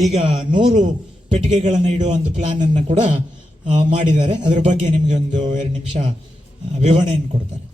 ಈಗ ನೂರು ಪೆಟ್ಟಿಗೆಗಳನ್ನು ಇಡುವ ಒಂದು ಪ್ಲಾನ್ ಅನ್ನು ಕೂಡ ಮಾಡಿದ್ದಾರೆ. ಅದರ ಬಗ್ಗೆ ನಿಮಗೆ ಒಂದು ಎರಡು ನಿಮಿಷ ವಿವರಣೆಯನ್ನು ಕೊಡ್ತಾರೆ.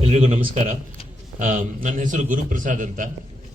ಎಲ್ರಿಗೂ ನಮಸ್ಕಾರ. ನನ್ನ ಹೆಸರು ಗುರುಪ್ರಸಾದ್ ಅಂತ.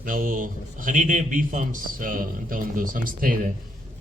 ನಾವು ಹನಿಡೇ ಬಿ ಫಾರ್ಮ್ಸ್ ಅಂತ ಒಂದು ಸಂಸ್ಥೆ ಇದೆ.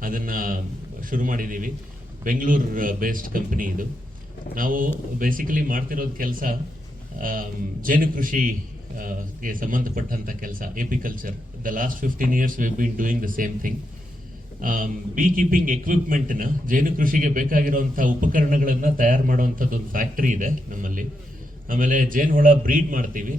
ಅದನ್ನು ಶುರು ಮಾಡಿದ್ದೀವಿ. ಬೆಂಗಳೂರು ಬೇಸ್ಡ್ ಕಂಪನಿ ಇದು. ನಾವು ಬೇಸಿಕಲಿ ಮಾಡ್ತಿರೋದು ಕೆಲಸ ಜೇನು ಕೃಷಿ ಗೆ ಸಂಬಂಧಪಟ್ಟಂತ ಕೆಲಸ apiculture the last fifteen years we been doing the same thing bee keeping ಎಕ್ವಿಪ್ಮೆಂಟ್ನ ಜೇನು ಕೃಷಿಗೆ ಬೇಕಾಗಿರುವಂಥ ಉಪಕರಣಗಳನ್ನು ತಯಾರು ಮಾಡುವಂಥದ್ದು ಒಂದು ಫ್ಯಾಕ್ಟ್ರಿ ಇದೆ ನಮ್ಮಲ್ಲಿ. ಆಮೇಲೆ ಜೇನು ಹುಳ ಬ್ರೀಡ್ ಮಾಡ್ತೀವಿ.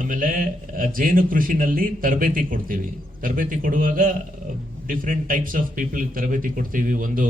ಆಮೇಲೆ ಜೇನು ಕೃಷಿನಲ್ಲಿ ತರಬೇತಿ ಕೊಡ್ತೀವಿ. ತರಬೇತಿ ಕೊಡುವಾಗ ಡಿಫ್ರೆಂಟ್ ಟೈಪ್ಸ್ ಆಫ್ ಪೀಪಲ್ ತರಬೇತಿ ಕೊಡ್ತೀವಿ. ಒಂದು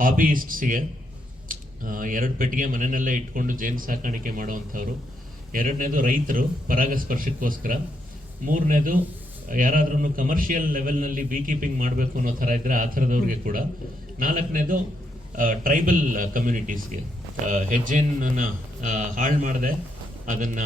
ಹಾಬಿಯಿಸ್ಟ್ಸ್ಗೆ ಎರಡು ಪೆಟ್ಟಿಗೆ ಮನೆಯಲ್ಲೇ ಇಟ್ಕೊಂಡು ಜೇನು ಸಾಕಾಣಿಕೆ ಮಾಡುವಂಥವ್ರು. ಎರಡನೇದು ರೈತರು ಪರಾಗಸ್ಪರ್ಶಕ್ಕೋಸ್ಕರ. ಮೂರನೇದು ಯಾರಾದ್ರೂ ಕಮರ್ಷಿಯಲ್ ಲೆವೆಲ್ನಲ್ಲಿ ಬೀ ಕೀಪಿಂಗ್ ಮಾಡಬೇಕು ಅನ್ನೋ ಥರ ಇದ್ರೆ ಆ ಥರದವ್ರಿಗೆ ಕೂಡ. ನಾಲ್ಕನೇದು ಟ್ರೈಬಲ್ ಕಮ್ಯುನಿಟೀಸ್ಗೆ ಹೆಜ್ಜೆನ ಹಾಳು ಮಾಡದೆ, ಅದನ್ನ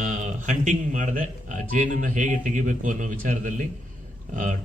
ಹಂಟಿಂಗ್ ಮಾಡದೆ ಜೇನನ್ನ ಹೇಗೆ ತೆಗಿಬೇಕು ಅನ್ನೋ ವಿಚಾರದಲ್ಲಿ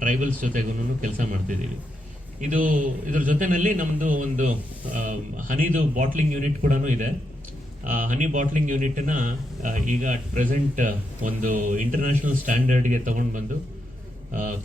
ಟ್ರೈಬಲ್ಸ್ ಜೊತೆಗೂ ಕೆಲಸ ಮಾಡ್ತಿದ್ದೀವಿ. ಇದು, ಇದ್ರ ಜೊತೆನಲ್ಲಿ ನಮ್ಮದು ಒಂದು ಹನಿದು ಬಾಟ್ಲಿಂಗ್ ಯೂನಿಟ್ ಕೂಡ ಇದೆ. ಆ ಹನಿ ಬಾಟ್ಲಿಂಗ್ ಯೂನಿಟ್ನ ಈಗ ಅಟ್ ಪ್ರೆಸೆಂಟ್ ಒಂದು ಇಂಟರ್ನ್ಯಾಷನಲ್ ಸ್ಟ್ಯಾಂಡರ್ಡ್ಗೆ ತಗೊಂಡು ಬಂದು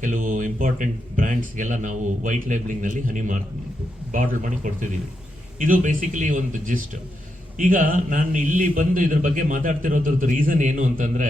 ಕೆಲವು ಇಂಪಾರ್ಟೆಂಟ್ ಬ್ರ್ಯಾಂಡ್ಸ್ಗೆಲ್ಲ ನಾವು ವೈಟ್ ಲೇಬ್ಲಿಂಗ್ನಲ್ಲಿ ಹನಿ ಮಾರ್ ಬಾಟಲ್ ಮಾಡಿ ಕೊಡ್ತಿದ್ದೀವಿ ಇದು ಬೇಸಿಕಲಿ ಒಂದು ಜಿಸ್ಟ್ ಈಗ ನಾನು ಇಲ್ಲಿ ಬಂದು ಇದ್ರ ಬಗ್ಗೆ ಮಾತಾಡ್ತಿರೋದ್ರದ್ದು ರೀಸನ್ ಏನು ಅಂತಂದ್ರೆ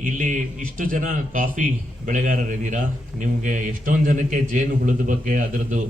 ಇಲ್ಲಿ ಇಷ್ಟು ಜನ ಕಾಫಿ ಬೆಳೆಗಾರರಿದ್ದೀರಾ? ನಿಮಗೆ ಎಷ್ಟೊಂದು ಜನಕ್ಕೆ ಜೇನು ಹುಳದ ಬಗ್ಗೆ ಅದರದ್ದು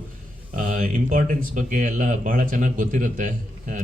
ಇಂಪಾರ್ಟೆನ್ಸ್ ಬಗ್ಗೆ ಎಲ್ಲ ಬಹಳ ಚೆನ್ನಾಗಿ ಗೊತ್ತಿರುತ್ತೆ.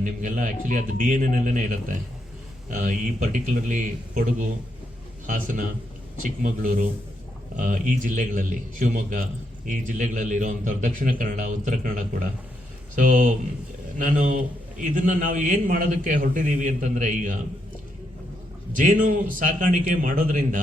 ನಿಮಗೆಲ್ಲ ಆ್ಯಕ್ಚುಲಿ ಅದು ಡಿ ಎನ್ ಎನಲ್ಲೇ ಇರುತ್ತೆ. ಈ ಪರ್ಟಿಕ್ಯುಲರ್ಲಿ ಕೊಡಗು, ಹಾಸನ, ಚಿಕ್ಕಮಗಳೂರು ಈ ಜಿಲ್ಲೆಗಳಲ್ಲಿ, ಶಿವಮೊಗ್ಗ, ಈ ಜಿಲ್ಲೆಗಳಲ್ಲಿ ಇರೋವಂಥವ್ರು ದಕ್ಷಿಣ ಕನ್ನಡ, ಉತ್ತರ ಕನ್ನಡ ಕೂಡ. ಸೊ ನಾನು ಇದನ್ನು ನಾವು ಏನು ಮಾಡೋದಕ್ಕೆ ಹೊರಟಿದ್ದೀವಿ ಅಂತಂದರೆ ಈಗ, ಜೇನು ಸಾಕಾಣಿಕೆ ಮಾಡೋದ್ರಿಂದ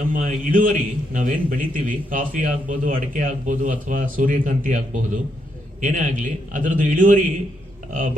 ನಮ್ಮ ಇಳುವರಿ, ನಾವೇನು ಬೆಳಿತೀವಿ, ಕಾಫಿ ಆಗ್ಬೋದು, ಅಡಿಕೆ ಆಗ್ಬೋದು, ಅಥವಾ ಸೂರ್ಯಕಾಂತಿ ಆಗಬಹುದು, ಏನೇ ಆಗಲಿ, ಅದರದ್ದು ಇಳುವರಿ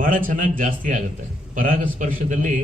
ಬಹಳ ಚೆನ್ನಾಗಿ ಜಾಸ್ತಿ ಆಗುತ್ತೆ. ಪರಾಗಸ್ಪರ್ಶದಲ್ಲಿ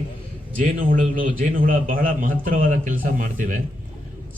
ಜೇನು ಹುಳುಗಳು, ಜೇನು ಹುಳ ಬಹಳ ಮಹತ್ತರವಾದ ಕೆಲಸ ಮಾಡ್ತಿವೆ.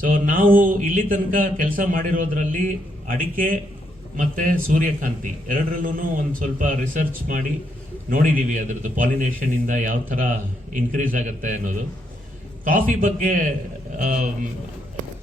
ಸೊ ನಾವು ಇಲ್ಲಿ ತನಕ ಕೆಲಸ ಮಾಡಿರೋದ್ರಲ್ಲಿ ಅಡಿಕೆ ಮತ್ತು ಸೂರ್ಯಕಾಂತಿ ಎರಡರಲ್ಲೂ ಒಂದು ಸ್ವಲ್ಪ ರಿಸರ್ಚ್ ಮಾಡಿ ನೋಡಿದ್ದೀವಿ ಅದರದ್ದು ಪಾಲಿನೇಷನ್ ಇಂದ ಯಾವ ಥರ ಇನ್ಕ್ರೀಸ್ ಆಗುತ್ತೆ ಅನ್ನೋದು. ಕಾಫಿ ಬಗ್ಗೆ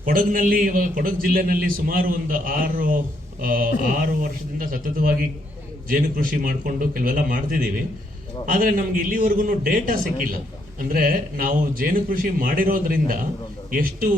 ಕೊಡಗಿನಲ್ಲಿ, ಇವಾಗ ಕೊಡಗು ಜಿಲ್ಲೆನಲ್ಲಿ ಸುಮಾರು ಒಂದು ಆರು ಆರು ವರ್ಷದಿಂದ ಸತತವಾಗಿ ಜೇನು ಕೃಷಿ ಮಾಡಿಕೊಂಡು ಕೆಲವೆಲ್ಲ ಮಾಡ್ತಿದ್ದೀವಿ. ಆದರೆ ನಮ್ಗೆ ಇಲ್ಲಿವರೆಗೂ ಡೇಟಾ ಸಿಕ್ಕಿಲ್ಲ. ಅಂದ್ರೆ ನಾವು ಜೇನು ಕೃಷಿ ಮಾಡಿರೋದ್ರಿಂದ ಎಷ್ಟು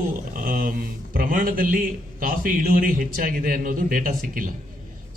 ಪ್ರಮಾಣದಲ್ಲಿ ಕಾಫಿ ಇಳುವರಿ ಹೆಚ್ಚಾಗಿದೆ ಅನ್ನೋದು ಡೇಟಾ ಸಿಕ್ಕಿಲ್ಲ.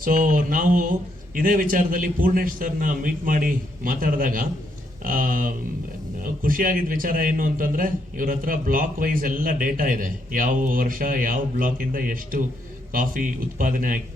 ಸೊ ನಾವು ಇದೇ ವಿಚಾರದಲ್ಲಿ ಪೂರ್ಣೇಶ್ ಸರ್ನ ಮೀಟ್ ಮಾಡಿ ಮಾತಾಡಿದಾಗ ಖುಷಿಯಾಗಿದ್ದ ವಿಚಾರ ಏನು ಅಂತಂದ್ರೆ, ಇವ್ರ ಹತ್ರ ಬ್ಲಾಕ್ ವೈಸ್ ಎಲ್ಲ ಡೇಟಾ ಇದೆ. ಯಾವ ವರ್ಷ, ಯಾವ ಬ್ಲಾಕ್ ಇಂದ ಎಷ್ಟು ಕಾಫಿ ಉತ್ಪಾದನೆ ಆಗ್-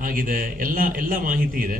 ಆಗಿದೆ, ಎಲ್ಲ ಎಲ್ಲ ಮಾಹಿತಿ ಇದೆ.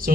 ಸೊ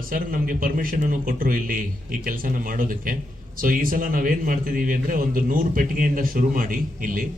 ಸರ್ ನಮಗೆ ಪರ್ಮಿಷನನ್ನು ಕೊಟ್ಟರು ಇಲ್ಲಿ ಈ ಕೆಲಸನ ಮಾಡೋದಕ್ಕೆ. ಸೊ ಈ ಸಲ ನಾವೇನು ಮಾಡ್ತಿದ್ದೀವಿ ಅಂದರೆ ಒಂದು ನೂರು ಪೆಟ್ಟಿಗೆಯಿಂದ ಶುರು ಮಾಡಿ ಇಲ್ಲಿ.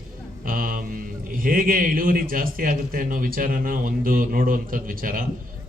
ಹೇಗೆ ಇಳುವರಿ ಜಾಸ್ತಿ ಆಗುತ್ತೆ ಅನ್ನೋ ವಿಚಾರನ ಒಂದು ನೋಡುವಂಥದ್ದು ವಿಚಾರ.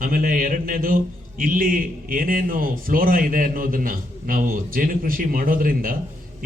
ಆಮೇಲೆ ಎರಡನೇದು ಇಲ್ಲಿ ಏನೇನು ಫ್ಲೋರಾ ಇದೆ ಅನ್ನೋದನ್ನ ನಾವು ಜೇನು ಕೃಷಿ ಮಾಡೋದ್ರಿಂದ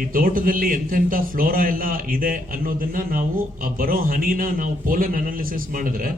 ಈ ತೋಟದಲ್ಲಿ ಎಂತೆಂಥ ಫ್ಲೋರಾ ಎಲ್ಲ ಇದೆ ಅನ್ನೋದನ್ನ ನಾವು ಆ ಬರೋ ಹನಿನ ನಾವು ಪೋಲನ್ ಅನಾಲಿಸಿಸ್ ಮಾಡಿದ್ರೆ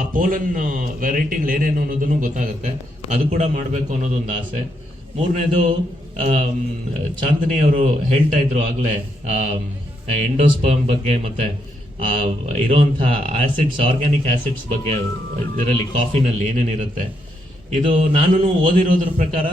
ಆ ಪೋಲನ್ ವೆರೈಟಿಗಳು ಏನೇನು ಅನ್ನೋದನ್ನು ಗೊತ್ತಾಗುತ್ತೆ. ಅದು ಕೂಡ ಮಾಡಬೇಕು ಅನ್ನೋದೊಂದು ಆಸೆ. ಮೂರನೇದು ಚಾಂದಿನಿ ಅವರು ಹೇಳ್ತಾ ಇದ್ರು ಆಗ್ಲೇ ಎಂಡೋಸ್ಪರ್ಮ್ ಬಗ್ಗೆ ಮತ್ತೆ ಇರೋವಂಥ ಆಸಿಡ್ಸ್ ಆರ್ಗ್ಯಾನಿಕ್ ಆಸಿಡ್ಸ್ ಬಗ್ಗೆ ಇದರಲ್ಲಿ ಕಾಫಿನಲ್ಲಿ ಏನೇನಿರುತ್ತೆ. ಇದು ನಾನು ಓದಿರೋದ್ರ ಪ್ರಕಾರ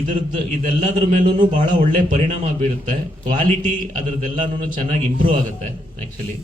ಇದ್ರದ್ದು ಇದೆಲ್ಲದ್ರ ಮೇಲೂ ಬಹಳ ಒಳ್ಳೆ ಪರಿಣಾಮ ಬೀರುತ್ತೆ. ಕ್ವಾಲಿಟಿ ಅದರದ್ದೆಲ್ಲನೂ ಚೆನ್ನಾಗಿ ಇಂಪ್ರೂವ್ ಆಗುತ್ತೆ ಆ್ಯಕ್ಚುಲಿ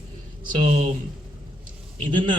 ಸೊ ಇದನ್ನ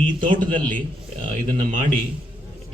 ಈ ತೋಟದಲ್ಲಿ ಇದನ್ನು ಮಾಡಿ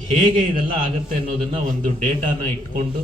ಹೇಗೆ ಇದೆಲ್ಲ ಆಗುತ್ತೆ ಅನ್ನೋದನ್ನ ಒಂದು ಡೇಟಾನ ಇಟ್ಕೊಂಡು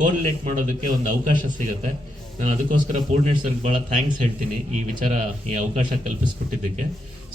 ಕೋರಿಲೇಟ್ ಮಾಡೋದಕ್ಕೆ ಒಂದು ಅವಕಾಶ ಸಿಗುತ್ತೆ. ನಾನು ಅದಕ್ಕೋಸ್ಕರ ಪೂರ್ಣೇಶ್ ಸರ್ಗೆ ಭಾಳ ಥ್ಯಾಂಕ್ಸ್ ಹೇಳ್ತೀನಿ ಈ ವಿಚಾರ, ಈ ಅವಕಾಶ ಕಲ್ಪಿಸ್ಕೊಟ್ಟಿದ್ದಕ್ಕೆ.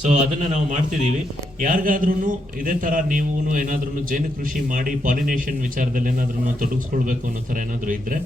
ಸೊ ಅದನ್ನ ನಾವು ಮಾಡ್ತಿದ್ದೀವಿ. ಯಾರಿಗಾದ್ರೂ ಇದೇ ಥರ ನೀವು ಏನಾದ್ರೂ ಜೇನು ಕೃಷಿ ಮಾಡಿ ಪಾಲಿನೇಷನ್ ವಿಚಾರದಲ್ಲಿ ಏನಾದ್ರೂ ತೊಡಗಿಸ್ಕೊಳ್ಬೇಕು ಅನ್ನೋ ಥರ ಏನಾದರೂ ಇದ್ರೆ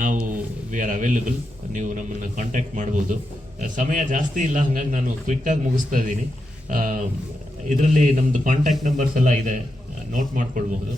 ನಾವು ವಿ ಆರ್ ಅವೈಲೇಬಲ್ ನೀವು ನಮ್ಮನ್ನು ಕಾಂಟ್ಯಾಕ್ಟ್ ಮಾಡ್ಬೋದು. ಸಮಯ ಜಾಸ್ತಿ ಇಲ್ಲ, ಹಾಗಾಗಿ ನಾನು ಕ್ವಿಕ್ಕಾಗಿ ಮುಗಿಸ್ತಾ ಇದ್ದೀನಿ. ಇದರಲ್ಲಿ ನಮ್ಮದು ಕಾಂಟ್ಯಾಕ್ಟ್ ನಂಬರ್ಸ್ ಎಲ್ಲ ಇದೆ. ನೋಟ್ ಮಾಡ್ಕೊಳ್ಬಹುದು.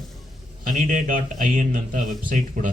ಹನಿಡೇ ಡಾಟ್ ಐ ಎನ್ ಅಂತ ವೆಬ್ಸೈಟ್ ಕೂಡ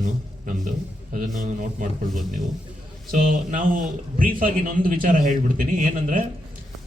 ನಮ್ಮದು ಅದನ್ನು ನೋಟ್ ಮಾಡ್ಕೊಳ್ಬೋದು ನೀವು. ಸೊ ನಾವು ಬ್ರೀಫ್ ಆಗಿ ಇನ್ನೊಂದು ವಿಚಾರ ಹೇಳ್ಬಿಡ್ತೀನಿ. ಏನಂದರೆ,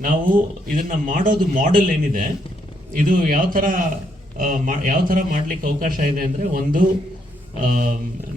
ನಾವು ಇದನ್ನು ಮಾಡೋದು ಮಾಡೆಲ್ ಏನಿದೆ, ಇದು ಯಾವ ಥರ ಯಾವ ಥರ ಮಾಡ್ಲಿಕ್ಕೆ ಅವಕಾಶ ಇದೆ ಅಂದರೆ ಒಂದು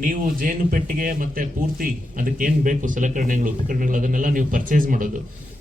ನೀವು ಜೇನು ಪೆಟ್ಟಿಗೆ ಮತ್ತು ಪೂರ್ತಿ ಅದಕ್ಕೆ ಏನು ಬೇಕು, ಸಲಕರಣೆಗಳು, ಉಪಕರಣಗಳು, ಅದನ್ನೆಲ್ಲ ನೀವು ಪರ್ಚೇಸ್ ಮಾಡೋದು.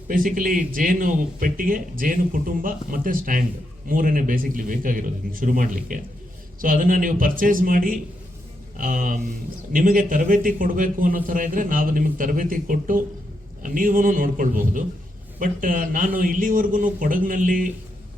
ಬೇಸಿಕಲಿ ಜೇನು ಪೆಟ್ಟಿಗೆ, ಜೇನು ಕುಟುಂಬ ಮತ್ತು ಸ್ಟ್ಯಾಂಡ್ ಮೂರನೇ ಬೇಸಿಕ್ಲಿ ಬೇಕಾಗಿರೋದು ಶುರು ಮಾಡಲಿಕ್ಕೆ. ಸೊ ಅದನ್ನು ನೀವು ಪರ್ಚೇಸ್ ಮಾಡಿ ನಿಮಗೆ ತರಬೇತಿ ಕೊಡಬೇಕು ಅನ್ನೋ ಥರ ಇದ್ರೆ ನಾವು ನಿಮಗೆ ತರಬೇತಿ ಕೊಟ್ಟು ನೀವು ನೋಡ್ಕೊಳ್ಬಹುದು. ಬಟ್ ನಾನು ಇಲ್ಲಿವರೆಗೂ ಕೊಡಗಿನಲ್ಲಿ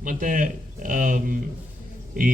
ಮತ್ತೆ ಈ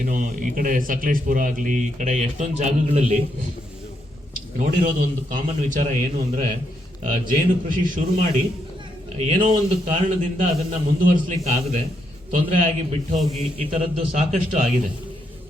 ಏನೋ ಈ ಕಡೆ ಸಕಲೇಶ್ಪುರ ಆಗಲಿ, ಈ ಕಡೆ ಎಷ್ಟೊಂದು ಜಾಗಗಳಲ್ಲಿ ನೋಡಿರೋದು ಒಂದು ಕಾಮನ್ ವಿಚಾರ ಏನು ಅಂದರೆ ಜೇನು ಕೃಷಿ ಶುರು ಮಾಡಿ, ಏನೋ ಒಂದು ಕಾರಣದಿಂದ ಅದನ್ನು ಮುಂದುವರಿಸ್ಲಿಕ್ಕೆ ಆಗದೆ ತೊಂದರೆ ಆಗಿ ಬಿಟ್ಟು ಹೋಗಿ ಈ ಥರದ್ದು ಸಾಕಷ್ಟು ಆಗಿದೆ.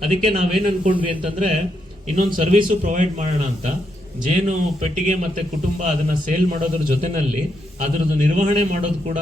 ಅದಕ್ಕೆ ನಾವೇನು ಅನ್ಕೊಂಡ್ವಿ ಅಂತಂದ್ರೆ, ಇನ್ನೊಂದು ಸರ್ವಿಸು ಪ್ರೊವೈಡ್ ಮಾಡೋಣ ಅಂತ. ಜೇನು, ಪೆಟ್ಟಿಗೆ ಮತ್ತೆ ಕುಟುಂಬ ಅದನ್ನ ಸೇಲ್ ಮಾಡೋದ್ರ ಜೊತೆನಲ್ಲಿ ಅದರದ್ದು ನಿರ್ವಹಣೆ ಮಾಡೋದು ಕೂಡ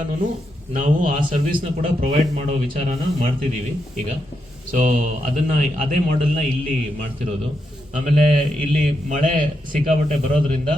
ನಾವು ಆ ಸರ್ವಿಸ್ನ ಕೂಡ ಪ್ರೊವೈಡ್ ಮಾಡೋ ವಿಚಾರನ ಮಾಡ್ತಿದೀವಿ ಈಗ. ಸೊ ಅದನ್ನ ಅದೇ ಮಾಡೆಲ್ನ ಇಲ್ಲಿ ಮಾಡ್ತಿರೋದು. ಆಮೇಲೆ ಇಲ್ಲಿ ಮಳೆ ಸಿಕ್ಕಾಪಟ್ಟೆ ಬರೋದ್ರಿಂದ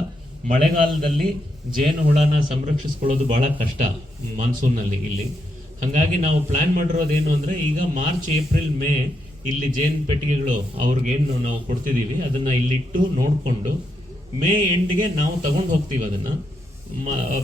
ಮಳೆಗಾಲದಲ್ಲಿ ಜೇನು ಹುಳನ ಸಂರಕ್ಷಿಸ್ಕೊಳ್ಳೋದು ಬಹಳ ಕಷ್ಟ ಮಾನ್ಸೂನ್ನಲ್ಲಿ ಇಲ್ಲಿ. ಹಾಗಾಗಿ ನಾವು ಪ್ಲಾನ್ ಮಾಡಿರೋದು ಏನು ಅಂದ್ರೆ ಈಗ ಮಾರ್ಚ್ ಏಪ್ರಿಲ್ ಮೇ ಇಲ್ಲಿ ಜೇನು ಪೆಟ್ಟಿಗೆಗಳು ಅವ್ರಿಗೇನು ನಾವು ಕೊಡ್ತಿದ್ದೀವಿ ಅದನ್ನ ಇಲ್ಲಿಟ್ಟು ನೋಡಿಕೊಂಡು ಮೇ ಎಂಡ್ಗೆ ನಾವು ತಗೊಂಡು ಹೋಗ್ತೀವಿ ಅದನ್ನ.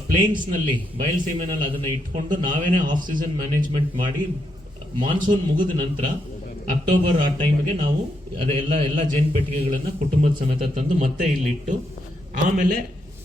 ಪ್ಲೇನ್ಸ್ನಲ್ಲಿ ಬಯಲ್ಸೀಮೆನಲ್ಲಿ ಅದನ್ನ ಇಟ್ಕೊಂಡು ನಾವೇನೇ ಆಫ್ ಸೀಸನ್ ಮ್ಯಾನೇಜ್ಮೆಂಟ್ ಮಾಡಿ ಮಾನ್ಸೂನ್ ಮುಗಿದ ನಂತರ ಅಕ್ಟೋಬರ್ ಆ ಟೈಮ್ಗೆ ನಾವು ಅದೆಲ್ಲ ಎಲ್ಲ ಜೇನು ಪೆಟ್ಟಿಗೆಗಳನ್ನು ಕುಟುಂಬದ ಸಮೇತ ತಂದು ಮತ್ತೆ ಇಲ್ಲಿಟ್ಟು ಆಮೇಲೆ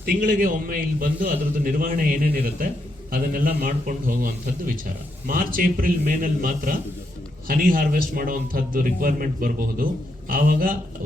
ತಿಂಗಳಿಗೆ ಒಮ್ಮೆ ಇಲ್ಲಿ ಬಂದು ಅದರದ್ದು ನಿರ್ವಹಣೆ ಏನೇನಿರುತ್ತೆ ಅದನ್ನೆಲ್ಲ ಮಾಡ್ಕೊಂಡು ಹೋಗುವಂಥದ್ದು ವಿಚಾರ. ಮಾರ್ಚ್, ಏಪ್ರಿಲ್, ಮೇನಲ್ಲಿ ಮಾತ್ರ ಹನಿ ಹಾರ್ವೆಸ್ಟ್ ಮಾಡುವಂಥದ್ದು ರಿಕ್ವೈರ್ಮೆಂಟ್ ಬರಬಹುದು. ಆವಾಗ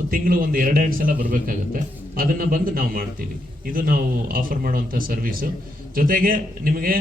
ತಿಂಗಳು ಒಂದು ಎರಡೆರಡು ಸಲ ಬರಬೇಕಾಗುತ್ತೆ. ಅದನ್ನ ಬಂದು ನಾವು ಮಾಡ್ತೀವಿ. ಇದು ನಾವು ಆಫರ್ ಮಾಡುವಂಥ ಸರ್ವಿಸು ಜೊತೆಗೆ ನಿಮಗೆ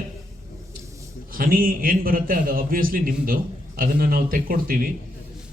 ಹನಿ ಏನು ಬರುತ್ತೆ ಅದು ಆಬ್ವಿಯಸ್ಲಿ ನಿಮ್ಮದು ಅದನ್ನ ನಾವು ತೆಕ್ಕೊಡ್ತೀವಿ.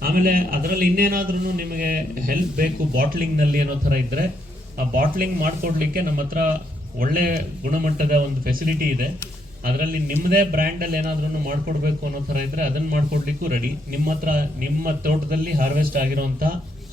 ಆಮೇಲೆ ಅದರಲ್ಲಿ ಇನ್ನೇನಾದ್ರೂ ನಿಮಗೆ ಹೆಲ್ಪ್ ಬೇಕು ಬಾಟ್ಲಿಂಗ್ನಲ್ಲಿ ಅನ್ನೋ ತರ ಇದ್ರೆ, ಆ ಬಾಟ್ಲಿಂಗ್ ಮಾಡ್ಕೊಡ್ಲಿಕ್ಕೆ ನಮ್ಮ ಹತ್ರ ಒಳ್ಳೆ ಗುಣಮಟ್ಟದ ಒಂದು ಫೆಸಿಲಿಟಿ ಇದೆ. ಅದರಲ್ಲಿ ನಿಮ್ಮದೇ ಬ್ರ್ಯಾಂಡಲ್ಲಿ ಏನಾದ್ರೂ ಮಾಡ್ಕೊಡ್ಬೇಕು ಅನ್ನೋ ತರ ಇದ್ರೆ ಅದನ್ನ ಮಾಡ್ಕೊಡ್ಲಿಕ್ಕೂ ರೆಡಿ ನಿಮ್ಮ ಹತ್ರ, ನಿಮ್ಮ ತೋಟದಲ್ಲಿ ಹಾರ್ವೆಸ್ಟ್ ಆಗಿರೋಂಥ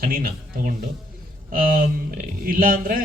ಹನಿನ ತಗೊಂಡು ಇಲ್ಲ ಅಂದ್ರೆ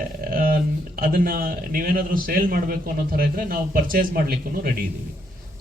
ಅದನ್ನ ನೀವೇನಾದ್ರೂ ಸೇಲ್ ಮಾಡಬೇಕು ಅನ್ನೋ ತರ ಇದ್ರೆ ನಾವು ಪರ್ಚೇಸ್ ಮಾಡಲಿಕ್ಕೂ ರೆಡಿ ಇದ್ದೀವಿ.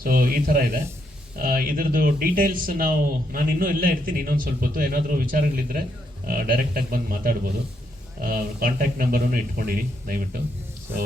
ಸೊ ಈ ತರ ಇದೆ. ಇದರದು ಇದ್ರದ್ದು ಡೀಟೇಲ್ಸ್ ನಾವು, ನಾನು ಇನ್ನೂ ಇಲ್ಲೇ ಇರ್ತೀನಿ, ಇನ್ನೊಂದು ಸ್ವಲ್ಪ ಹೊತ್ತು. ಏನಾದರೂ ವಿಚಾರಗಳಿದ್ರೆ ಡೈರೆಕ್ಟ್ ಆಗಿ ಬಂದು ಮಾತಾಡ್ಬೋದು. ಕಾಂಟ್ಯಾಕ್ಟ್ ನಂಬರನ್ನು ಇಟ್ಕೊಂಡಿರಿ, ದಯವಿಟ್ಟು. ಸೊ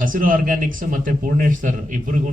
ಹಸಿರು ಆರ್ಗ್ಯಾನಿಕ್ಸ್ ಮತ್ತೆ ಪೂರ್ಣೇಶ್ ಸರ್ ಇಬ್ಬರಿಗೂ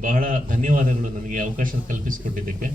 ಬಹಳ ಧನ್ಯವಾದಗಳು ನನಗೆ ಅವಕಾಶ ಕಲ್ಪಿಸಿಕೊಟ್ಟಿದ್ದಕ್ಕೆ.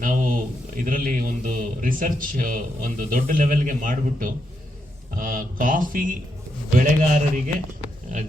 ನಾವು ಇದರಲ್ಲಿ ಒಂದು ರಿಸರ್ಚ್ ಒಂದು ದೊಡ್ಡ ಲೆವೆಲ್ಗೆ ಮಾಡಿಬಿಟ್ಟು ಕಾಫಿ ಬೆಳೆಗಾರರಿಗೆ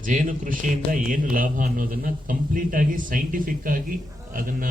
ಜೇನು ಕೃಷಿಯಿಂದ ಏನು ಲಾಭ ಅನ್ನೋದನ್ನ ಕಂಪ್ಲೀಟ್ ಆಗಿ ಸೈಂಟಿಫಿಕ್ ಆಗಿ ಅದನ್ನ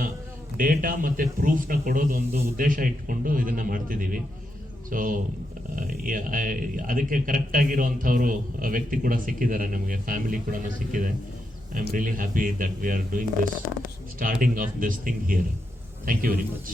ಡೇಟಾ ಮತ್ತೆ ಪ್ರೂಫ್ನ ಕೊಡೋದು ಒಂದು ಉದ್ದೇಶ ಇಟ್ಕೊಂಡು ಇದನ್ನ ಮಾಡ್ತಿದೀವಿ ಸೊ ಅದಕ್ಕೆ ಕರೆಕ್ಟ್ ಆಗಿರುವಂಥವ್ರು ವ್ಯಕ್ತಿ ಕೂಡ ಸಿಕ್ಕಿದ್ದಾರೆ ನಮಗೆ ಫ್ಯಾಮಿಲಿ ಕೂಡ ಸಿಕ್ಕಿದೆ. I am really happy that we are doing this starting of this thing here thank you very much